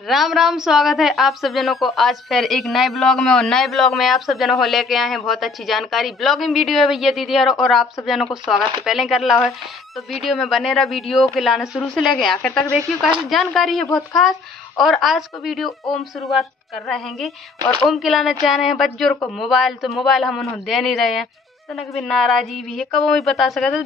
राम राम स्वागत है आप सब जनों को। आज फिर एक नए ब्लॉग में और नए ब्लॉग में आप सब जनों को लेके आए हैं बहुत अच्छी जानकारी। ब्लॉगिंग वीडियो है भैया दीदी और, और आप सब जनों को स्वागत से पहले कर ला है। तो वीडियो में बने रहा वीडियो के लाने शुरू से लेके आखिर तक देखियो काफ़ी जानकारी है बहुत खास। और आज को वीडियो ओम शुरुआत कर रहे हैं। और ओम के लाना चाह रहे हैं बच्चों को मोबाइल तो मोबाइल हम उन्होंने दे नहीं रहे हैं। तो ना कभी नाराजी भी है, कबों भी बता सके तो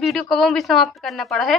वीडियो कबों भी समाप्त करना पड़ा है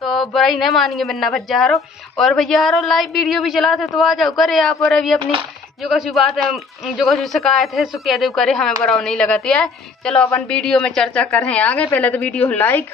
तो बुराई नहीं मानेंगे बिना भज्जा हारो। और भैया हारो लाइव वीडियो भी चलाते तो आ जाओ करे आप और अभी अपनी जो कुछ बात है जो कुछ शिकायत है सो कह दो करे, हमें बुराव नहीं लगाती है। चलो अपन वीडियो में चर्चा कर रहे हैं आगे, पहले तो वीडियो लाइक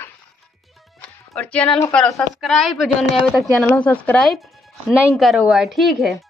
और चैनल हो करो सब्सक्राइब जो नहीं अभी तक चैनल हो सब्सक्राइब नहीं करो हुआ है ठीक है।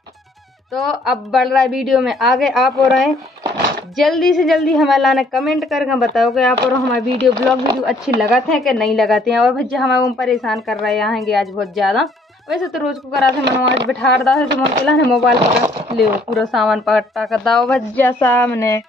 तो अब बढ़ रहा है वीडियो में, आगे आप हो रहे हैं जल्दी से जल्दी हमारे लाने कमेंट करके बताओ कि आप और हमारी वीडियो, ब्लॉग वीडियो अच्छी लगाते हैं कि नहीं लगाते हैं? और भैया हमारे वो परेशान कर रहे हैं आज बहुत ज़्यादा। वैसे तो रोज को करा थे मैंने, आज बिठा रहा है तो मैं लाने मोबाइल पकड़ ले, पूरा सामान पकड़ता कर दाओ भज्जा सामने।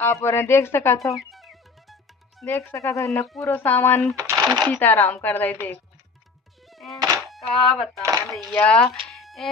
आप और देख सका था। देख सका था न पूरा सामान सीताराम कर दे देख का बता भैया?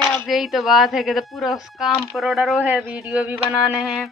अब यही तो बात है कि तो पूरा काम प्रोडरो है, वीडियो भी बनाने हैं।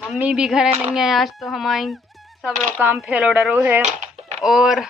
मम्मी भी घर नहीं है, आज तो हम आई। सब लोग काम फेलो डरो है। और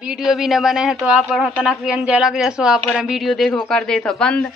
वीडियो भी न बने हैं तो आप और तना की लग जैसो आप और वीडियो देखो, कर दे तो बंद।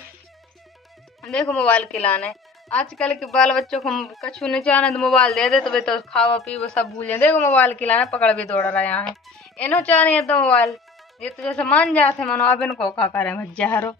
देखो मोबाइल के लाने आजकल के बाल बच्चों को कछु नहीं चाहने तो मोबाइल दे दे तो वे तो खावा पी सब भूल जाए। देखो मोबाइल के लाने पकड़ भी दौड़ रहा है। यहाँ इन्हों चाह रही है तो मोबाइल। ये तो जैसे मान जाते मनो अब इनको का करें भज्जा हरो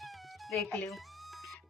देख लियो।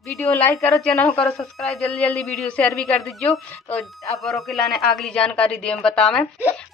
वीडियो लाइक करो, चैनल करो, सब्सक्राइब, जल्दी जल्दी वीडियो शेयर भी कर दीजिए तो आप और के लाने अगली जानकारी दे बतावे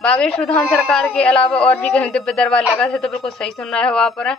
बागेश्वर धाम सरकार के अलावा और भी कहीं दिव्य दरबार लगा थे तो बिल्कुल सही सुन रहा है वहाँ पर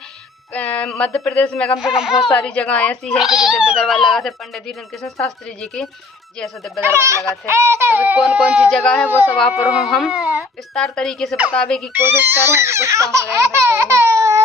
मध्य प्रदेश में कम से कम बहुत सारी जगह ऐसी है कि जो दिव्य दरबार लगा थे पंडित धीरेन्द्र कृष्ण शास्त्री जी की जैसे दिव्य दरबार लगा थे तो कौन कौन सी जगह है, वो सब आप और हम विस्तार तरीके से बतावे की कोशिश कर रहे हैं, गुस्सा हो रहे हैं।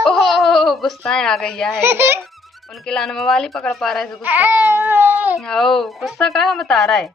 ओहो, गुस्साएँ आ गई है। उनके लाने में वाली पकड़ पा रहा है गुस्सा। ओ गुस्सा कहा बता रहा है?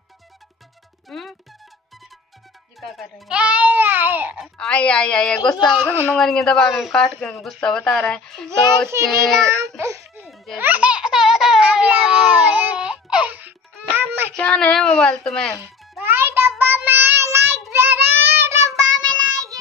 आई आई आई गुस्सा देखो दबा के काट के गुस्सा बता रहा है। तो क्या है मोबाइल तुम्हें?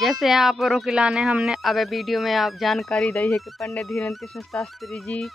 जैसे आप और किलाने हमने अब वीडियो में आप जानकारी दी है कि पंडित धीरेन्द्र कृष्ण शास्त्री जी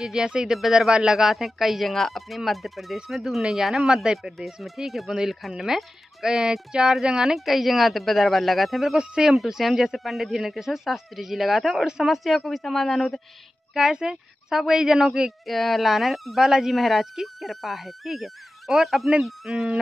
कि जैसे इधर दरबार लगाते हैं, कई जगह अपने मध्य प्रदेश में, दूर नहीं जाना, मध्य प्रदेश में, ठीक है, बुंदेलखंड में। चार जगह ने कई जगह दरबार लगाते हैं, बिल्कुल सेम टू सेम जैसे पंडित धीरेन्द्र कृष्ण शास्त्री जी लगाते हैं, और समस्या को भी समाधान होता है। कैसे? सब कई जनों के लाना, बालाजी महाराज की कृपा है, ठीक है। और अपने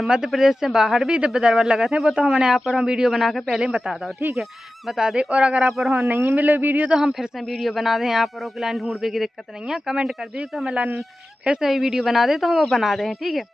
मध्य प्रदेश से बाहर भी दरबार लगाते हैं, वो तो हमने आप पर हम वीडियो बना कर पहले बता दो, ठीक है? बता दे, और अगर आप पर हम नहीं मिले वीडियो तो हम फिर से वीडियो बना दें, आप और लाइन ढूँढने की दिक्कत नहीं है। कमेंट कर दीजिए तो हमें लाइन फिर से वीडियो बना दे तो हम वो बना दें, ठीक है?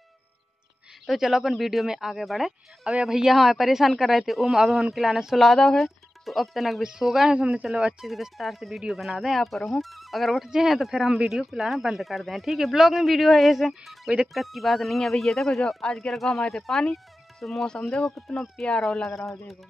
तो चलो अपन वीडियो में आगे बढ़े। अब भैया हमारे परेशान कर रहे थे ओम अब उनके लाने सुला दो है। तो अब तक भी सो गए हैं तो हमने चलो अच्छे से विस्तार से वीडियो बना दें आप रहूँ अगर उठ जाए तो फिर हम वीडियो फ़िलहाल बंद कर दें, ठीक है? ब्लॉग में वीडियो है ऐसे, कोई दिक्कत की बात नहीं है भैया। देखो जो आज गिर गाँव आए थे पानी तो मौसम देखो कितना प्यारा लग रहा है, देखो।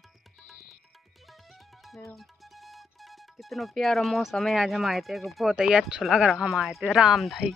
कितना प्यारा मौसम है आज हम आए थे बहुत ही अच्छा लग रहा हम आए थे रामदाई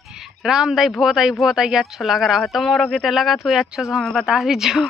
रामदाई बहुत ही बहुत ही अच्छा लग रहा है। तुम्हारा कितने लगा तो अच्छा से हमें बता दीजिए।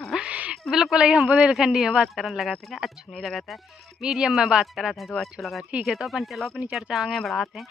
बिल्कुल ही हम बुंदेलखंडी में बात करने लगा थे अच्छा नहीं लगा था। मीडियम में बात करा था तो अच्छा लगा। ठीक है तो अपन चलो अपनी चर्चा आगे बढ़ाते हैं।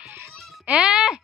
ए!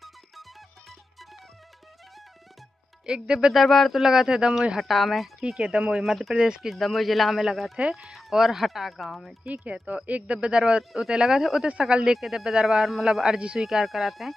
एक दिव्य दरबार तो लगा था दमोई हटा में। ठीक है, दमोई मध्य प्रदेश की दमोई जिला में लगा थे और हटा गाँव में। ठीक है तो एक दिव्य दरबार उते लगा थे, उते सकल देख के दिव्य दरबार मतलब अर्जी स्वीकार कराते हैं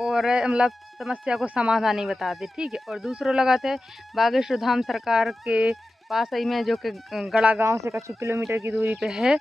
और मतलब समस्या को समाधान ही बताते ठीक है, और दूसरों लगा थे बागेश्वर धाम सरकार के पास ही में जो कि गड़ा गाँव से कछु किलोमीटर की दूरी पे है।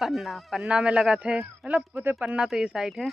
पन्ना पन्ना में लगा थे। मतलब पुते पन्ना तो ये साइड है।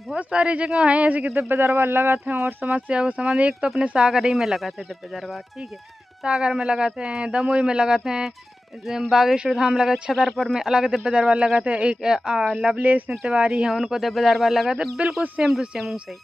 बहुत सारी जगह हैं ऐसे कि दिव्य दरबार लगा थे और समस्या को समाधान, एक तो अपने सागर ही में लगा थे दिव्य दरबार ठीक है। सागर में लगा थे, दमोई में लगा थे, बागेश्वर धाम लगा, छतरपुर में अलग दिव्य दरबार लगा थे, एक लवलेश तिवारी है, उनको दिव्य दरबार लगा लगाते बिल्कुल सेम टू सेम सही।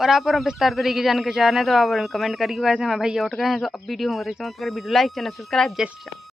और आप और हम विस्तार तरीके के चाह रहे हैं तो आप कमेंट करिए। वैसे हमारे भैया उठ गए हैं तो अब वीडियो हो रही है वीडियो लाइक, चैनल सब्सक्राइब जैसे